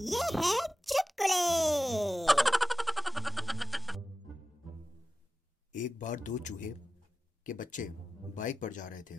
ये है चुटकुले। एक बार दो चूहे के बच्चे बाइक पर जा रहे थे।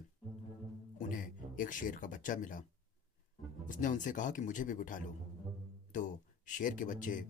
उन्हें एक शेर का बच्चा मिला। उसने उनसे कहा कि मुझे भी बिठा लो। तो शेर के बच्चे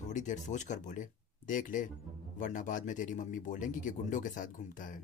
थोड़ी देर सोच कर बोले, देख ले, वरना बाद में तेरी मम्मी बोलेंगी कि गुंडों के साथ घूमता है।